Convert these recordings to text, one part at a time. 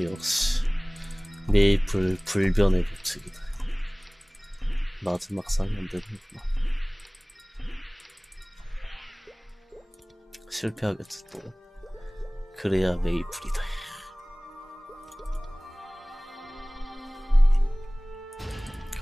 역시 메이플 불변의 법칙이다. 마지막 상이 안 되는구나. 실패하겠지 또. 그래야 메이플이다.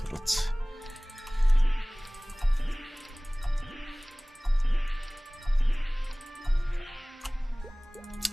그렇지.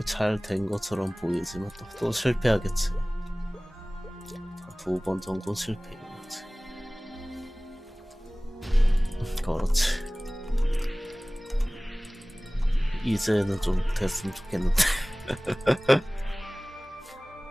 잘 된 것처럼 보이지만 또, 또 실패하겠지. 두 번 정도 실패인 거지. 그렇지. 이제는 좀 됐으면 좋겠는데.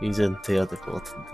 이젠 돼야 될 것 같은데.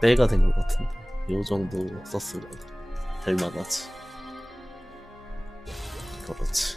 때가 된 것 같은데. 요 정도 썼으면 될 만하지. 그렇지.